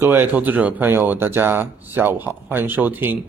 各位投资者朋友，大家下午好，欢迎收听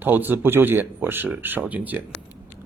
投资不纠结，我是邵军杰。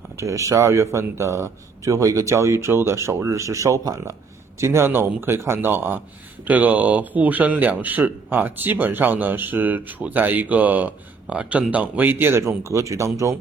啊，这十二月份的最后一个交易周的首日是收盘了。今天呢，我们可以看到啊，这个沪深两市啊，基本上呢是处在一个啊震荡微跌的这种格局当中。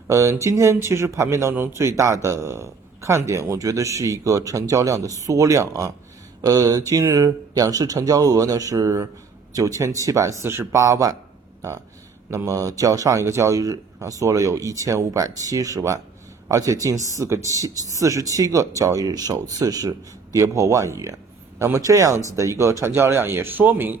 嗯，今天其实盘面当中最大的看点，我觉得是一个成交量的缩量啊。呃，今日两市成交额呢是。九千七百四十八万啊，那么较上一个交易日啊缩了有一千五百七十万，而且近四个七四十七个交易日首次是跌破万亿元，那么这样子的一个成交量也说明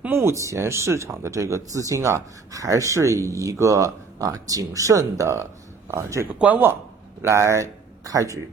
目前市场的这个资金啊还是以一个啊谨慎的啊这个观望来开局，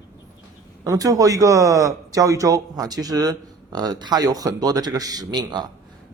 那么最后一个交易周啊，其实呃它有很多的这个使命啊。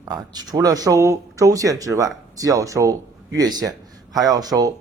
啊，除了收周线之外，既要收月线，还要收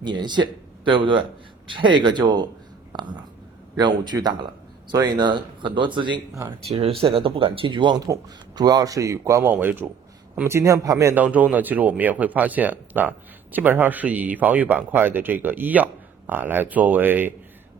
年线，对不对？这个就啊，任务巨大了。所以呢，很多资金啊，其实现在都不敢轻举妄动，主要是以观望为主。那么今天盘面当中呢，其实我们也会发现啊，基本上是以防御板块的这个医药啊，来作为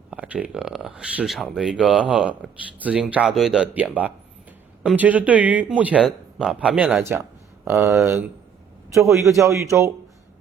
啊这个市场的一个资金扎堆的点吧。那么其实对于目前啊盘面来讲，呃，最后一个交易周，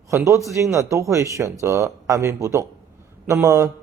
很多资金呢都会选择按兵不动。那么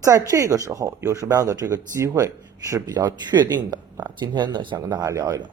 在这个时候有什么样的这个机会是比较确定的啊？今天呢想跟大家聊一聊。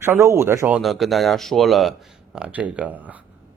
上周五的时候呢跟大家说了啊这个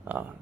啊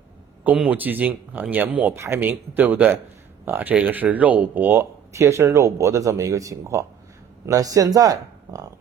公募基金啊年末排名对不对啊？这个是肉搏贴身肉搏的这么一个情况。那现在。啊，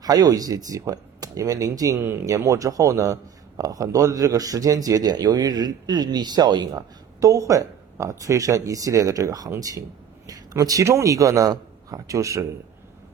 还有一些机会，因为临近年末之后呢，啊，很多的这个时间节点，由于日日历效应啊，都会啊催生一系列的这个行情。那么其中一个呢，啊，就是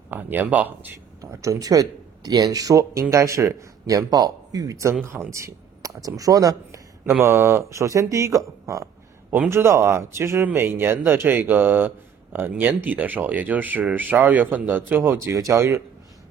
啊年报行情啊，准确点说应该是年报预增行情啊。怎么说呢？那么首先第一个啊，我们知道啊，其实每年的这个。呃，年底的时候，也就是十二月份的最后几个交易日，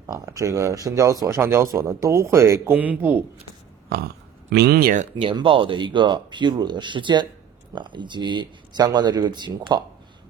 啊，这个深交所、上交所呢都会公布啊明年年报的一个披露的时间啊，以及相关的这个情况。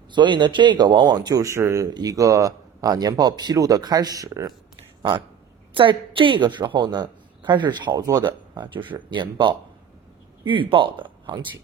所以呢，这个往往就是一个啊年报披露的开始啊，在这个时候呢，开始炒作的啊就是年报预报的行情。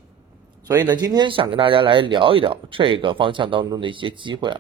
所以呢，今天想跟大家来聊一聊这个方向当中的一些机会啊。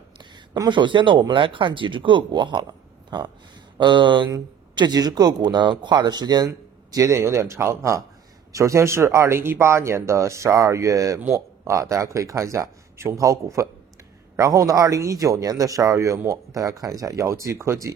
那么首先呢，我们来看几只个股好了啊。嗯，这几只个股呢，跨的时间节点有点长啊。首先是二零一八年的十二月末啊，大家可以看一下熊涛股份。然后呢，二零一九年的十二月末，大家看一下姚记科技。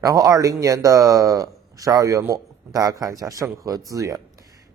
然后二零年的十二月末，大家看一下盛和资源。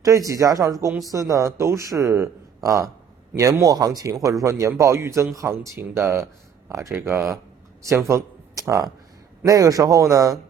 这几家上市公司呢，都是。啊，年末行情或者说年报预增行情的啊这个先锋啊，那个时候呢，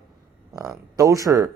啊都是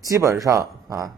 基本上啊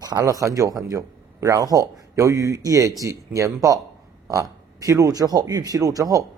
谈了很久很久，然后由于业绩年报啊披露之后预披露之后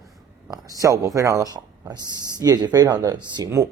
啊效果非常的好啊业绩非常的醒目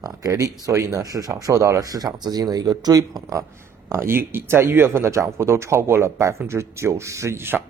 啊给力，所以呢市场受到了市场资金的一个追捧啊。啊，一在一月份的涨幅都超过了百分之九十以上，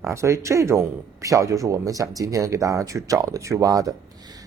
啊，所以这种票就是我们想今天给大家去找的、去挖的。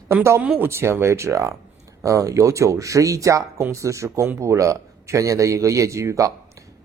那么到目前为止啊，呃，有九十一家公司是公布了全年的一个业绩预告，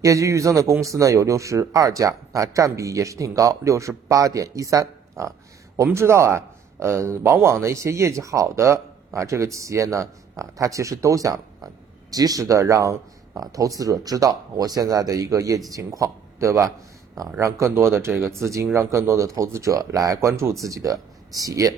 业绩预增的公司呢有六十二家，啊，占比也是挺高，六十八点一三啊。我们知道啊，呃，往往呢一些业绩好的啊这个企业呢，啊，它其实都想啊及时的让。啊，投资者知道我现在的一个业绩情况，对吧？啊，让更多的这个资金，让更多的投资者来关注自己的企业，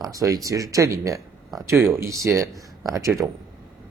啊，所以其实这里面啊，就有一些啊这种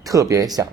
特别想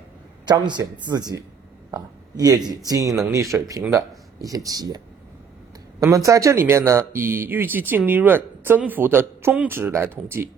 彰显自己啊业绩经营能力水平的一些企业。那么在这里面呢，以预计净利润增幅的中值来统计，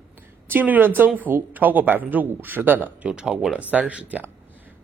净利润增幅超过百分之五十的呢，就超过了三十家。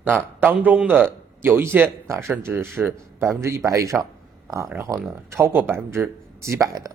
那当中的有一些啊，甚至是百分之一百以上啊，然后呢，超过百分之几百的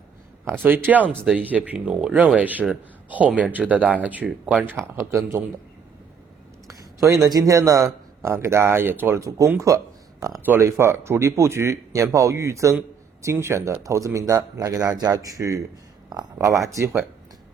啊，所以这样子的一些品种，我认为是后面值得大家去观察和跟踪的。所以呢，今天呢，啊，给大家也做了组功课，啊，做了一份主力布局年报预增精选的投资名单，来给大家去啊挖挖机会。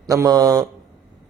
那么，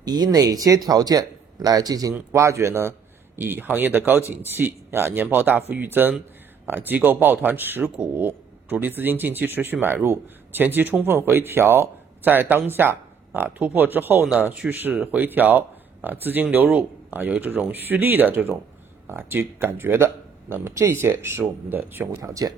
以哪些条件来进行挖掘呢？以行业的高景气啊，年报大幅预增啊，机构抱团持股，主力资金近期持续买入，前期充分回调，在当下啊突破之后呢，蓄势回调啊，资金流入啊，有这种蓄力的这种啊就感觉的，那么这些是我们的选股条件。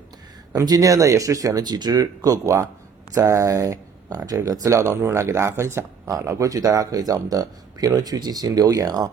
那么今天呢，也是选了几只个股啊，在啊这个资料当中来给大家分享啊，老规矩，大家可以在我们的评论区进行留言啊。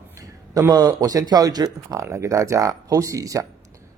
那么我先挑一只啊来给大家剖析一下，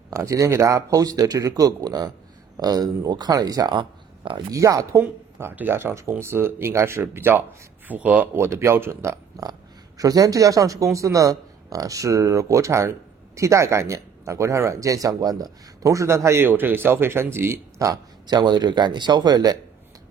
啊，今天给大家剖析的这只个股呢，嗯，我看了一下啊，啊，一亚通啊这家上市公司应该是比较符合我的标准的啊。首先这家上市公司呢，啊是国产替代概念啊，国产软件相关的，同时呢它也有这个消费升级啊相关的这个概念，消费类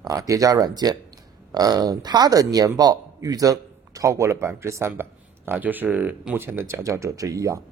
啊叠加软件，嗯，它的年报预增超过了百分之三百。啊，就是目前的佼佼者之一啊，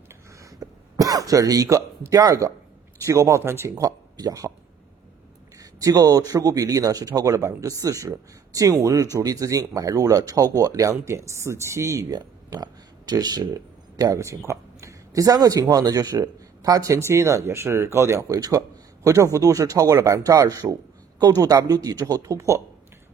这是一个。第二个，机构抱团情况比较好，机构持股比例呢是超过了百分之四十，近五日主力资金买入了超过两点四七亿元啊，这是第二个情况。第三个情况呢，就是它前期呢也是高点回撤，回撤幅度是超过了百分之二十五，构筑 W 底之后突破，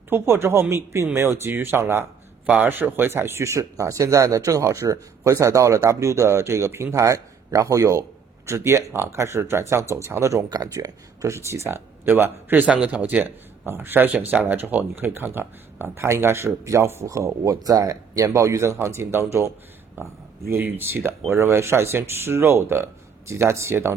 突破之后并并没有急于上拉。反而是回踩蓄势啊！现在呢，正好是回踩到了 W 的这个平台，然后有止跌啊，开始转向走强的这种感觉，这是其三，对吧？这三个条件啊，筛选下来之后，你可以看看啊，它应该是比较符合我在年报预增行情当中啊一个预期的。我认为率先吃肉的几家企业当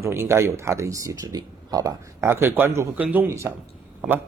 中，应该有它的一席之地，好吧？大家可以关注和跟踪一下好吧？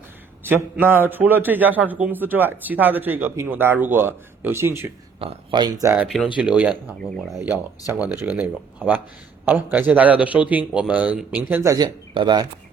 行，那除了这家上市公司之外，其他的这个品种，大家如果有兴趣啊，欢迎在评论区留言啊，问我来要相关的这个内容，好吧？好了，感谢大家的收听，我们明天再见，拜拜。